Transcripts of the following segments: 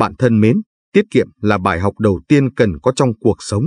Bạn thân mến, tiết kiệm là bài học đầu tiên cần có trong cuộc sống.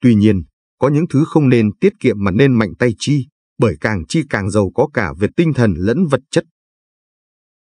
Tuy nhiên, có những thứ không nên tiết kiệm mà nên mạnh tay chi, bởi càng chi càng giàu có cả về tinh thần lẫn vật chất.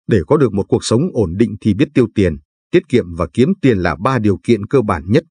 Để có được một cuộc sống ổn định thì biết tiêu tiền, tiết kiệm và kiếm tiền là ba điều kiện cơ bản nhất.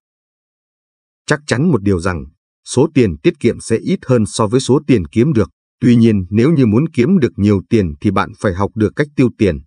Chắc chắn một điều rằng, số tiền tiết kiệm sẽ ít hơn so với số tiền kiếm được. Tuy nhiên, nếu như muốn kiếm được nhiều tiền thì bạn phải học được cách tiêu tiền.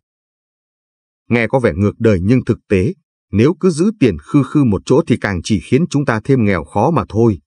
Nghe có vẻ ngược đời nhưng thực tế, nếu cứ giữ tiền khư khư một chỗ thì càng chỉ khiến chúng ta thêm nghèo khó mà thôi.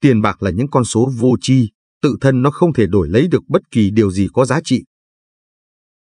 Tiền bạc là những con số vô tri, tự thân nó không thể đổi lấy được bất kỳ điều gì có giá trị.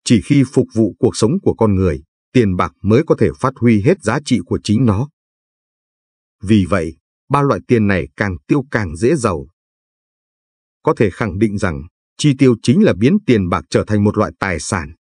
Chỉ khi phục vụ cuộc sống của con người, tiền bạc mới có thể phát huy hết giá trị của chính nó. Vì vậy, ba loại tiền này càng tiêu càng dễ giàu. Có thể khẳng định rằng, chi tiêu chính là biến tiền bạc trở thành một loại tài sản.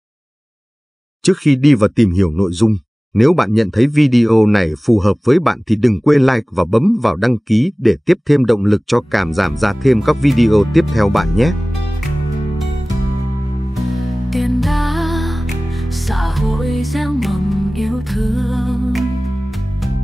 Trước khi đi vào tìm hiểu nội dung, nếu bạn nhận thấy video này phù hợp với bạn thì đừng quên like và bấm vào đăng ký để tiếp thêm động lực cho cảm giảm ra thêm các video tiếp theo bạn nhé. Tiền đá, xã hội gieo mầm yêu thương.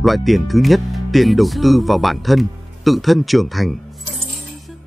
Loại tiền thứ nhất, tiền đầu tư vào bản thân, tự thân trưởng thành.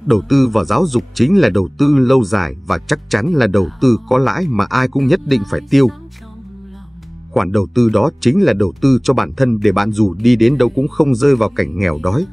Đầu tư vào giáo dục chính là đầu tư lâu dài và chắc chắn là đầu tư có lãi mà ai cũng nhất định phải tiêu. Khoản đầu tư đó chính là đầu tư cho bản thân để bạn dù đi đến đâu cũng không rơi vào cảnh nghèo đói.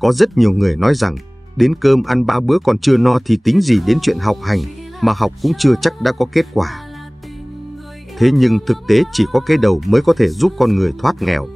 Có rất nhiều người nói rằng, đến cơm ăn ba bữa còn chưa no thì tính gì đến chuyện học hành, mà học cũng chưa chắc đã có kết quả. Thế nhưng thực tế chỉ có cái đầu mới có thể giúp con người thoát nghèo.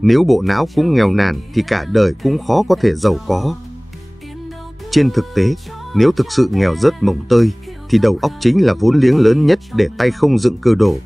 Nếu bộ não cũng nghèo nàn thì cả đời cũng khó có thể giàu có. Trên thực tế, nếu thực sự nghèo rất mồng tơi thì đầu óc chính là vốn liếng lớn nhất để tay không dựng cơ đồ.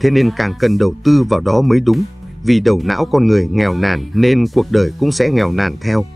Thế nên càng cần đầu tư vào đó mới đúng, vì đầu não con người nghèo nàn nên cuộc đời cũng sẽ nghèo nàn theo.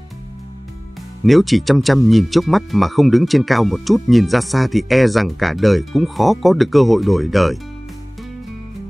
Nếu chỉ chăm chăm nhìn trước mắt mà không đứng trên cao một chút nhìn ra xa thì e rằng cả đời cũng khó có được cơ hội đổi đời.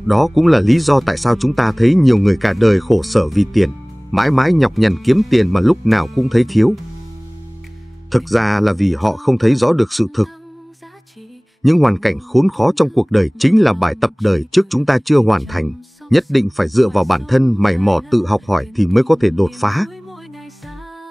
Đó cũng là lý do tại sao chúng ta thấy nhiều người cả đời khổ sở vì tiền, mãi mãi nhọc nhằn kiếm tiền mà lúc nào cũng thấy thiếu. Thực ra là vì họ không thấy rõ được sự thực. Những hoàn cảnh khốn khó trong cuộc đời chính là bài tập đời trước chúng ta chưa hoàn thành, nhất định phải dựa vào bản thân mày mò tự học hỏi thì mới có thể đột phá.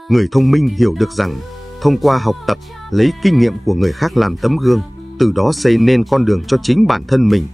Người thông minh hiểu được rằng, thông qua học tập, lấy kinh nghiệm của người khác làm tấm gương, từ đó xây nên con đường cho chính bản thân mình.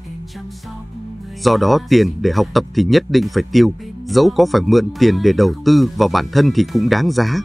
Do đó tiền để học tập thì nhất định phải tiêu, dẫu có phải mượn tiền để đầu tư vào bản thân thì cũng đáng giá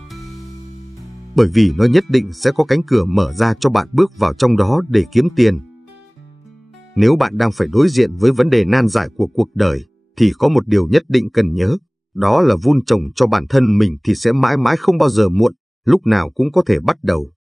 bởi vì nó nhất định sẽ có cánh cửa mở ra cho bạn bước vào trong đó để kiếm tiền. Nếu bạn đang phải đối diện với vấn đề nan giải của cuộc đời, thì có một điều nhất định cần nhớ, đó là vun trồng cho bản thân mình thì sẽ mãi mãi không bao giờ muộn, lúc nào cũng có thể bắt đầu.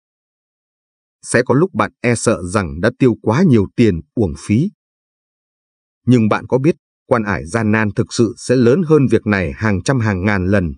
Sẽ có lúc bạn e sợ rằng đã tiêu quá nhiều tiền uổng phí. Nhưng bạn có biết, quan ải gian nan thực sự sẽ lớn hơn việc này hàng trăm hàng ngàn lần.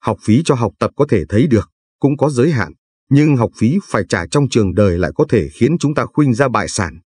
Học phí cho học tập có thể thấy được, cũng có giới hạn, nhưng học phí phải trả trong trường đời lại có thể khiến chúng ta khuynh ra bại sản.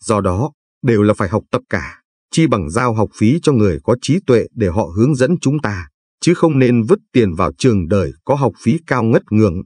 Do đó, đều là phải học tập cả, chi bằng giao học phí cho người có trí tuệ để họ hướng dẫn chúng ta, chứ không nên vứt tiền vào trường đời có học phí cao ngất ngường.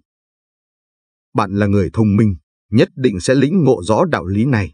Bạn là người thông minh, nhất định sẽ lĩnh ngộ rõ đạo lý này.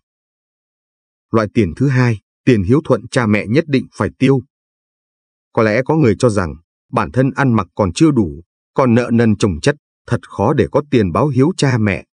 Loại tiền thứ hai, tiền hiếu thuận cha mẹ nhất định phải tiêu. Có lẽ có người cho rằng bản thân ăn mặc còn chưa đủ, còn nợ nần chồng chất, thật khó để có tiền báo hiếu cha mẹ.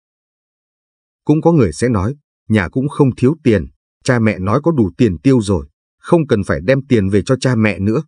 Cũng có người sẽ nói, nhà cũng không thiếu tiền, cha mẹ nói có đủ tiền tiêu rồi, không cần phải đem tiền về cho cha mẹ nữa.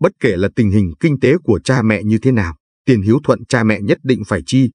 Bất kể là tình hình kinh tế của cha mẹ như thế nào, tiền hiếu thuận cha mẹ nhất định phải chi.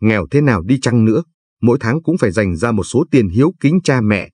Nghèo thế nào đi chăng nữa, mỗi tháng cũng phải dành ra một số tiền hiếu kính cha mẹ.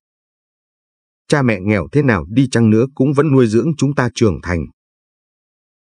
Cha mẹ nghèo thế nào đi chăng nữa cũng vẫn nuôi dưỡng chúng ta trưởng thành.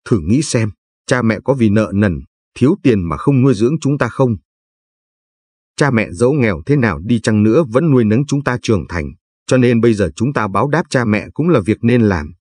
Thử nghĩ xem, cha mẹ có vì nợ nần, thiếu tiền mà không nuôi dưỡng chúng ta không? Cha mẹ dẫu nghèo thế nào đi chăng nữa vẫn nuôi nấng chúng ta trưởng thành, cho nên bây giờ chúng ta báo đáp cha mẹ cũng là việc nên làm.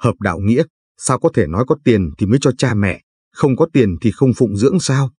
Hợp đạo nghĩa, sao có thể nói có tiền thì mới cho cha mẹ, không có tiền thì không phụng dưỡng sao?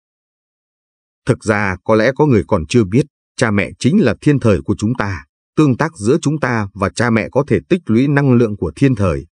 Thực ra có lẽ có người còn chưa biết, cha mẹ chính là thiên thời của chúng ta, tương tác giữa chúng ta và cha mẹ có thể tích lũy năng lượng của thiên thời,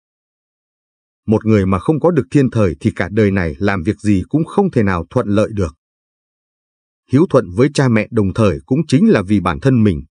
một người mà không có được thiên thời thì cả đời này làm việc gì cũng không thể nào thuận lợi được. hiếu thuận với cha mẹ đồng thời cũng chính là vì bản thân mình.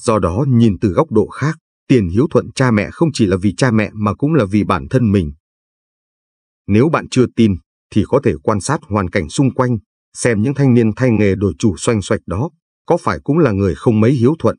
Do đó nhìn từ góc độ khác, tiền hiếu thuận cha mẹ không chỉ là vì cha mẹ mà cũng là vì bản thân mình. Nếu bạn chưa tin, thì có thể quan sát hoàn cảnh xung quanh, xem những thanh niên thay nghề đổi chủ xoanh xoạch đó, có phải cũng là người không mấy hiếu thuận.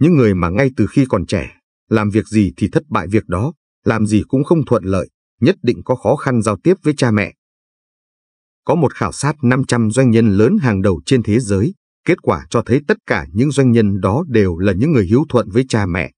Những người mà ngay từ khi còn trẻ, làm việc gì thì thất bại việc đó, làm gì cũng không thuận lợi, nhất định có khó khăn giao tiếp với cha mẹ. Có một khảo sát 500 doanh nhân lớn hàng đầu trên thế giới, kết quả cho thấy tất cả những doanh nhân đó đều là những người hiếu thuận với cha mẹ.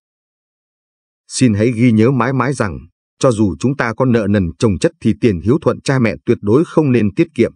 Xin hãy ghi nhớ mãi mãi rằng, cho dù chúng ta có nợ nần chồng chất thì tiền hiếu thuận cha mẹ tuyệt đối không nên tiết kiệm.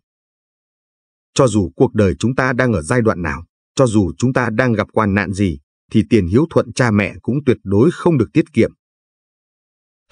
Cho dù cuộc đời chúng ta đang ở giai đoạn nào, cho dù chúng ta đang gặp quan nạn gì, thì tiền hiếu thuận cha mẹ cũng tuyệt đối không được tiết kiệm.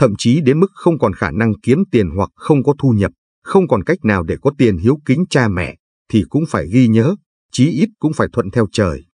Thậm chí đến mức không còn khả năng kiếm tiền hoặc không có thu nhập, không còn cách nào để có tiền hiếu kính cha mẹ, thì cũng phải ghi nhớ, chí ít cũng phải thuận theo trời.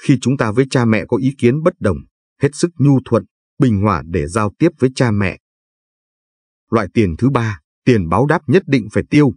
Khi chúng ta với cha mẹ có ý kiến bất đồng, hết sức nhu thuận, bình hòa để giao tiếp với cha mẹ. Loại tiền thứ ba, tiền báo đáp nhất định phải tiêu.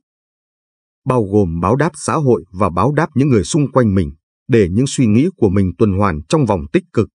Bao gồm báo đáp xã hội và báo đáp những người xung quanh mình, để những suy nghĩ của mình tuần hoàn trong vòng tích cực.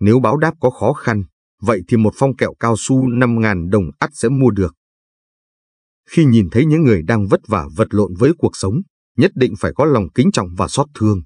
Nếu báo đáp có khó khăn, vậy thì một phong kẹo cao su 5.000 đồng ắt sẽ mua được. Khi nhìn thấy những người đang vất vả vật lộn với cuộc sống, nhất định phải có lòng kính trọng và xót thương.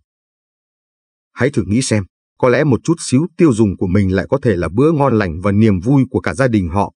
Hãy thử nghĩ xem, có lẽ một chút xíu tiêu dùng của mình lại có thể là bữa ngon lành và niềm vui của cả gia đình họ.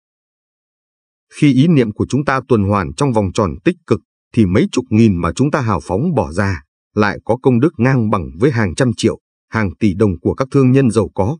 Khi ý niệm của chúng ta tuần hoàn trong vòng tròn tích cực, thì mấy chục nghìn mà chúng ta hào phóng bỏ ra, lại có công đức ngang bằng với hàng trăm triệu, hàng tỷ đồng của các thương nhân giàu có.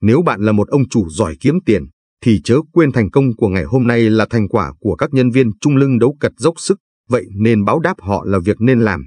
Nếu bạn là một ông chủ giỏi kiếm tiền, thì chớ quên thành công của ngày hôm nay là thành quả của các nhân viên trung lưng đấu cật dốc sức, vậy nên báo đáp họ là việc nên làm.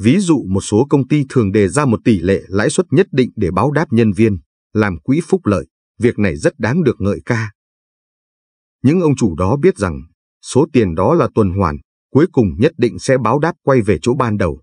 Ví dụ một số công ty thường đề ra một tỷ lệ lãi suất nhất định để báo đáp nhân viên, làm quỹ phúc lợi, việc này rất đáng được ngợi ca. Những ông chủ đó biết rằng, số tiền đó là tuần hoàn, cuối cùng nhất định sẽ báo đáp quay về chỗ ban đầu.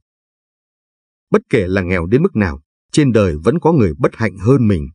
Bất kể là nghèo đến mức nào, trên đời vẫn có người bất hạnh hơn mình.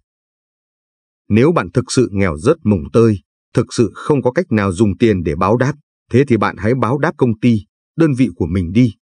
Nếu bạn thực sự nghèo rớt mùng tơi, thực sự không có cách nào dùng tiền để báo đáp, thế thì bạn hãy báo đáp công ty, đơn vị của mình đi.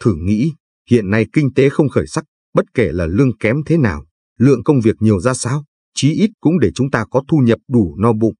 Thử nghĩ, hiện nay kinh tế không khởi sắc, bất kể là lương kém thế nào, lượng công việc nhiều ra sao, chí ít cũng để chúng ta có thu nhập đủ no bụng.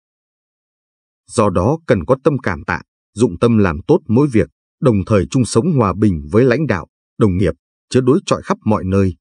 Do đó cần có tâm cảm tạ, dụng tâm làm tốt mỗi việc, đồng thời chung sống hòa bình với lãnh đạo, đồng nghiệp, chớ đối chọi khắp mọi nơi.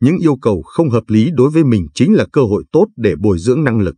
Những yêu cầu không hợp lý đối với mình chính là cơ hội tốt để bồi dưỡng năng lực.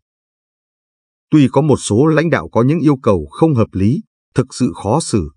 Tuy có một số lãnh đạo có những yêu cầu không hợp lý, thực sự khó xử.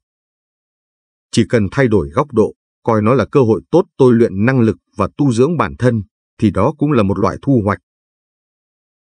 Chỉ cần thay đổi góc độ, coi nó là cơ hội tốt tôi luyện năng lực và tu dưỡng bản thân, thì đó cũng là một loại thu hoạch.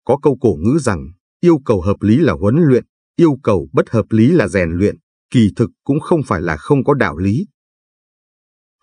Có câu cổ ngữ rằng, yêu cầu hợp lý là huấn luyện, yêu cầu bất hợp lý là rèn luyện, kỳ thực cũng không phải là không có đạo lý.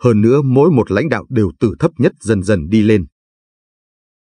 Hơn nữa mỗi một lãnh đạo đều từ thấp nhất dần dần đi lên.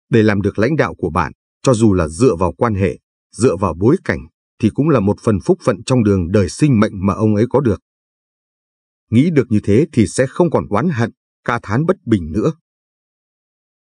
Để làm được lãnh đạo của bạn, cho dù là dựa vào quan hệ, dựa vào bối cảnh, thì cũng là một phần phúc phận trong đường đời sinh mệnh mà ông ấy có được. Nghĩ được như thế thì sẽ không còn oán hận, ca thán bất bình nữa.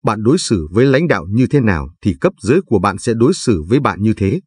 Bạn đối xử với lãnh đạo như thế nào thì cấp dưới của bạn sẽ đối xử với bạn như thế.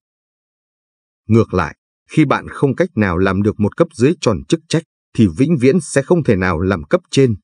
Ngược lại, khi bạn không cách nào làm được một cấp dưới tròn chức trách, thì vĩnh viễn sẽ không thể nào làm cấp trên.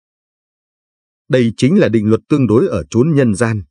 Đây chính là định luật tương đối ở chốn nhân gian.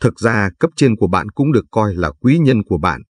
Thực ra cấp trên của bạn cũng được coi là quý nhân của bạn.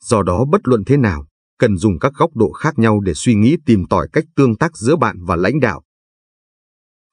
Do đó bất luận thế nào, cần dùng các góc độ khác nhau để suy nghĩ tìm tòi cách tương tác giữa bạn và lãnh đạo.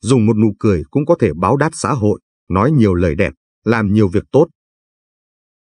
Dùng một nụ cười cũng có thể báo đáp xã hội, nói nhiều lời đẹp, làm nhiều việc tốt.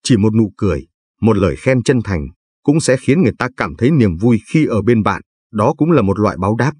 Chỉ một nụ cười, một lời khen chân thành, cũng sẽ khiến người ta cảm thấy niềm vui khi ở bên bạn, đó cũng là một loại báo đáp.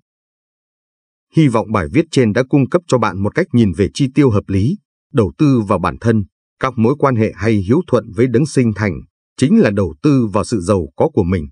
Hy vọng bài viết trên đã cung cấp cho bạn một cách nhìn về chi tiêu hợp lý, đầu tư vào bản thân, các mối quan hệ hay hiếu thuận với đấng sinh thành, chính là đầu tư vào sự giàu có của mình.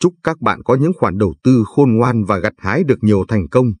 Chúc các bạn có những khoản đầu tư khôn ngoan và gặt hái được nhiều thành công.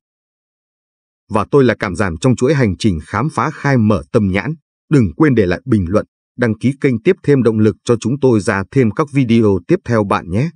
Và tôi là cảm giảm trong chuỗi hành trình khám phá khai mở tâm nhãn. Đừng quên để lại bình luận, đăng ký kênh tiếp thêm động lực cho chúng tôi ra thêm các video tiếp theo bạn nhé.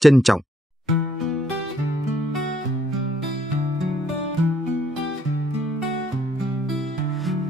Trân trọng. Kể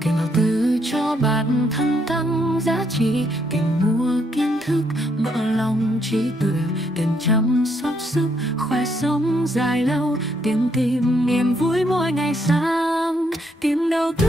đầu tư cho bản thân tăng giá trị Kèm mua kiến thức, mở lòng trí tuệ tiền chăm sóc sức khỏe sống dài lâu tiền tìm niềm vui mỗi ngày sáng. Tiền đầu tư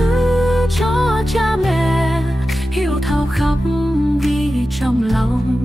cho cha mẹ hiểu thao khóc ghi trong lòng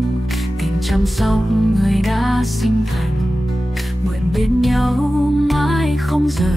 chăm sóc người đã sinh thành nguyện bên nhau mãi không rời.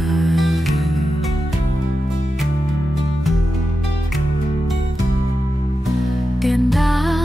Tiền đã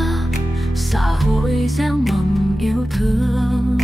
xã hội gieo mầm yêu thương.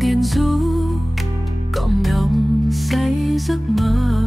Tiền du, cộng đồng xây giấc mơ.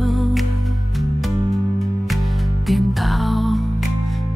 Tiền tạo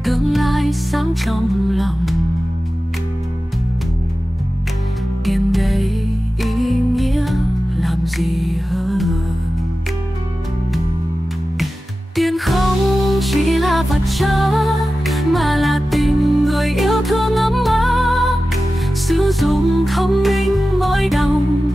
tương lai sáng trong lòng. Gì hơn. Tiền không chỉ là vật chất, mà là tình người yêu thương ấm áp. Sử dụng thông minh mỗi đồng,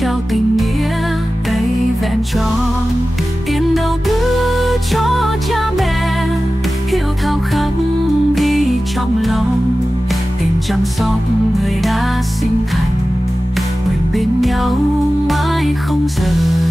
trao tình nghĩa đầy vẹn tròn. Tiền đầu tư cho cha mẹ, hiểu thao khắc đi trong lòng. Tiền chăm sóc người đã sinh thành, nguyện bên nhau mãi không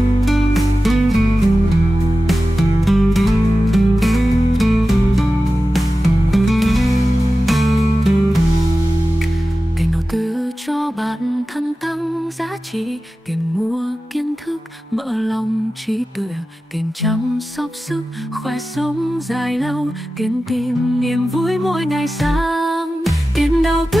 giá trị tiền mua kiến thức, mở lòng trí tuệ kiền chăm sóc sức khỏe sống dài lâu kiền tìm niềm vui mỗi ngày sáng. Tiền đầu tư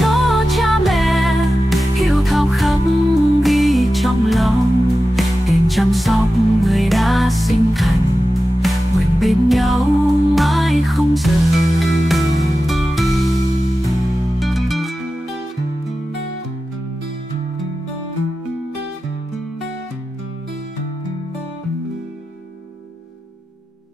cho cha mẹ, hiểu thao khắc ghi trong lòng tiền chăm sóc người đã sinh thành. Nguyện bên nhau mãi không rời